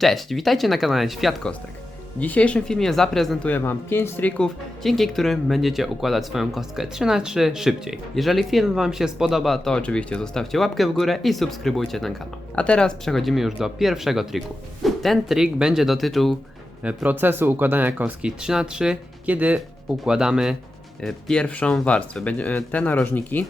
Cześć, witajcie na kanale Świat Kostek. W dzisiejszym filmie zaprezentuję Wam 5 trików, dzięki którym będziecie układać swoją kostkę 3 na 3 szybciej. Jeżeli film Wam się spodoba, to oczywiście zostawcie łapkę w górę i subskrybujcie ten kanał. A teraz przechodzimy już do pierwszego triku. Ten trik będzie dotyczył e, procesu układania kostki 3 na 3 kiedy układamy e, pierwszą warstwę. E, te narożniki,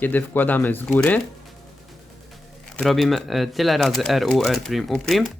kiedy wkładamy z góry, robimy tyle razy RU, R', U',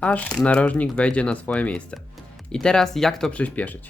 aż narożnik wejdzie na swoje miejsce. I teraz jak to przyspieszyć?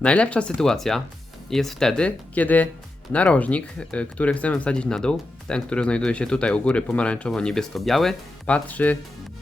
Najlepsza sytuacja jest wtedy, kiedy narożnik, y, który chcemy wsadzić na dół, ten, który znajduje się tutaj u góry pomarańczowo-niebiesko-biały, patrzy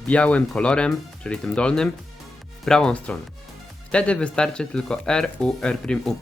białym kolorem, czyli tym dolnym, w prawą stronę. Wtedy wystarczy tylko R, U, R', U'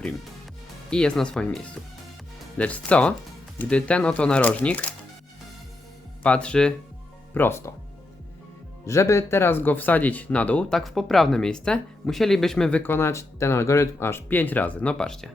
i jest na swoim miejscu. Lecz co, gdy ten oto narożnik patrzy prosto? Żeby teraz go wsadzić na dół, tak w poprawne miejsce, musielibyśmy wykonać ten algorytm aż 5 razy. No patrzcie.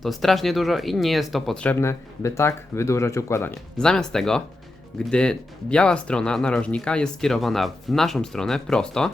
To strasznie dużo i nie jest to potrzebne, by tak wydłużać układanie. Zamiast tego, gdy biała strona narożnika jest skierowana w naszą stronę prosto,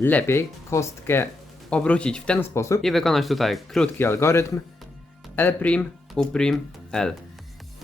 lepiej kostkę obrócić w ten sposób i wykonać tutaj krótki algorytm L', U', L.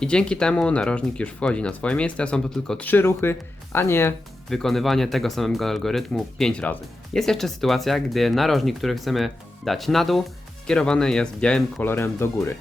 I dzięki temu narożnik już wchodzi na swoje miejsce, są to tylko trzy ruchy, a nie wykonywanie tego samego algorytmu 5 razy. Jest jeszcze sytuacja, gdy narożnik, który chcemy dać na dół, skierowany jest białym kolorem do góry.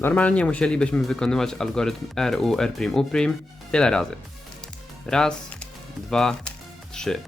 Normalnie musielibyśmy wykonywać algorytm RU, R', U' tyle razy. Raz, dwa, trzy.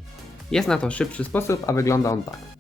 Jest na to szybszy sposób, a wygląda on tak.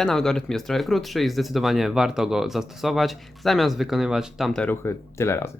Ten algorytm jest trochę krótszy i zdecydowanie warto go zastosować, zamiast wykonywać tamte ruchy tyle razy.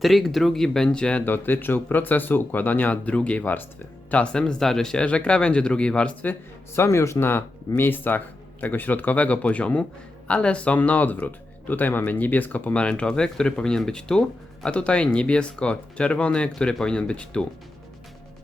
Trik drugi będzie dotyczył procesu układania drugiej warstwy. Czasem zdarzy się, że krawędzie drugiej warstwy są już na miejscach tego środkowego poziomu, ale są na odwrót. Tutaj mamy niebiesko-pomarańczowy, który powinien być tu, a tutaj niebiesko-czerwony, który powinien być tu.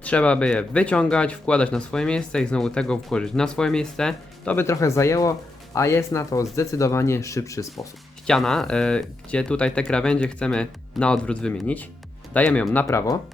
Trzeba by je wyciągać, wkładać na swoje miejsce i znowu tego włożyć na swoje miejsce. To by trochę zajęło, a jest na to zdecydowanie szybszy sposób. Ściana, y, gdzie tutaj te krawędzie chcemy na odwrót wymienić, dajemy ją na prawo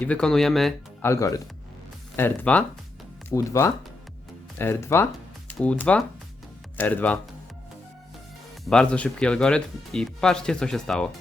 i wykonujemy algorytm. R2, U2, R2, U2, R2. Bardzo szybki algorytm i patrzcie co się stało.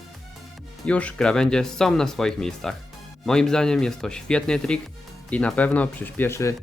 Już krawędzie są na swoich miejscach. Moim zdaniem jest to świetny trik i na pewno przyspieszy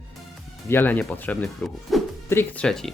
wiele niepotrzebnych ruchów. Trik trzeci,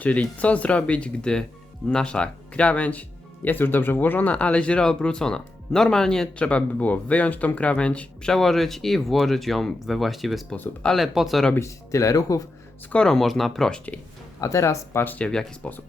czyli co zrobić, gdy nasza krawędź jest już dobrze włożona, ale źle obrócona. Normalnie trzeba by było wyjąć tą krawędź, przełożyć i włożyć ją we właściwy sposób, ale po co robić tyle ruchów, skoro można prościej. A teraz patrzcie w jaki sposób.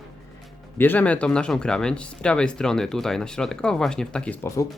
Bierzemy tą naszą krawędź z prawej strony tutaj na środek, o właśnie w taki sposób,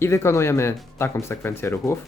i wykonujemy taką sekwencję ruchów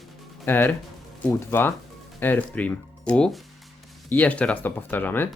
R, U2, R', U i jeszcze raz to powtarzamy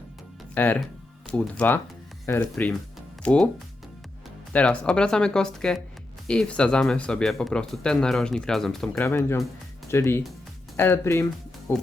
R, U2, R', U Teraz obracamy kostkę i wsadzamy sobie po prostu ten narożnik razem z tą krawędzią, czyli L', U',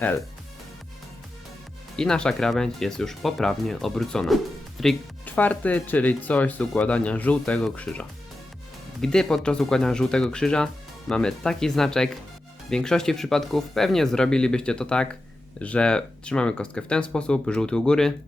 L. I nasza krawędź jest już poprawnie obrócona. Trik czwarty, czyli coś z układania żółtego krzyża. Gdy podczas układania żółtego krzyża mamy taki znaczek, w większości przypadków pewnie zrobilibyście to tak, że trzymamy kostkę w ten sposób, żółty u góry,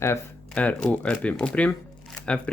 F, R, U, R', U', F',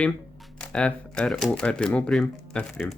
F, R, U, R', U', F'.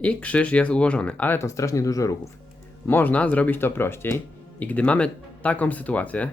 I krzyż jest ułożony, ale to strasznie dużo ruchów. Można zrobić to prościej i gdy mamy taką sytuację,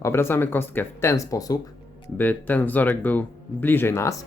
obracamy kostkę w ten sposób, by ten wzorek był bliżej nas,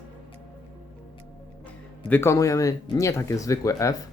wykonujemy nie takie zwykłe F,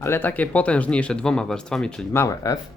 ale takie potężniejsze dwoma warstwami, czyli małe F.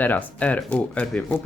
Teraz R, U, R', U'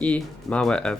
i małe F'.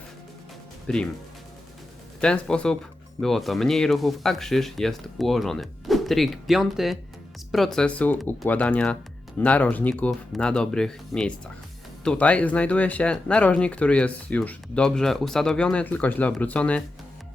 W ten sposób było to mniej ruchów, a krzyż jest ułożony. Trik piąty z procesu układania narożników na dobrych miejscach. Tutaj znajduje się narożnik, który jest już dobrze usadowiony, tylko źle obrócony.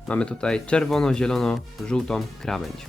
Mamy tutaj czerwono-zielono-żółtą krawędź.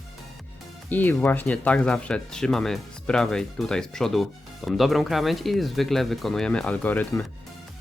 I właśnie tak zawsze trzymamy z prawej tutaj z przodu tą dobrą krawędź i zwykle wykonujemy algorytm,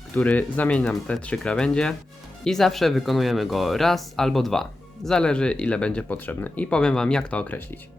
który zamieni nam te trzy krawędzie i zawsze wykonujemy go raz albo dwa. Zależy ile będzie potrzebny i powiem Wam jak to określić.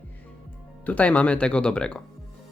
Tutaj mamy tego dobrego.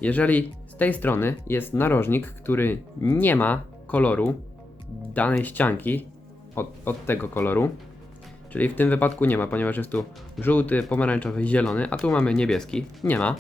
Jeżeli z tej strony jest narożnik, który nie ma koloru danej ścianki od, od tego koloru, czyli w tym wypadku nie ma, ponieważ jest tu żółty, pomarańczowy, zielony, a tu mamy niebieski, nie ma.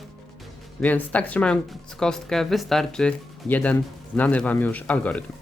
Więc tak trzymając kostkę wystarczy jeden znany Wam już algorytm.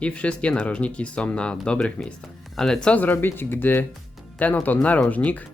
I wszystkie narożniki są na dobrych miejscach. Ale co zrobić, gdy ten oto narożnik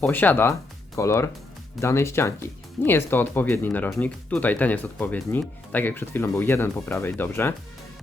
posiada kolor danej ścianki. Nie jest to odpowiedni narożnik, tutaj ten jest odpowiedni, tak jak przed chwilą był jeden po prawej, dobrze.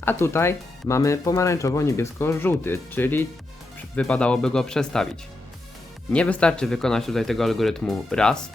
A tutaj mamy pomarańczowo-niebiesko-żółty, czyli wypadałoby go przestawić. Nie wystarczy wykonać tutaj tego algorytmu raz,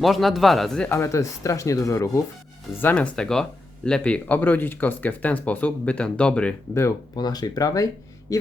można dwa razy, ale to jest strasznie dużo ruchów. Zamiast tego lepiej obrodzić kostkę w ten sposób, by ten dobry był po naszej prawej i,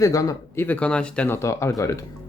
i wykonać ten oto algorytm.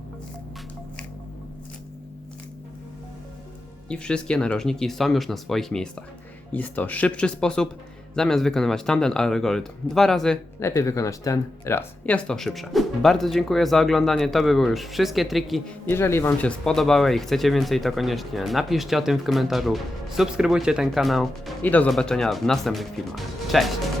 i wszystkie narożniki są już na swoich miejscach. Jest to szybszy sposób. Zamiast wykonywać tamten algorytm dwa razy, lepiej wykonać ten raz. Jest to szybsze. Bardzo dziękuję za oglądanie. To by były już wszystkie triki. Jeżeli Wam się spodobały i chcecie więcej, to koniecznie napiszcie o tym w komentarzu. Subskrybujcie ten kanał i do zobaczenia w następnych filmach. Cześć!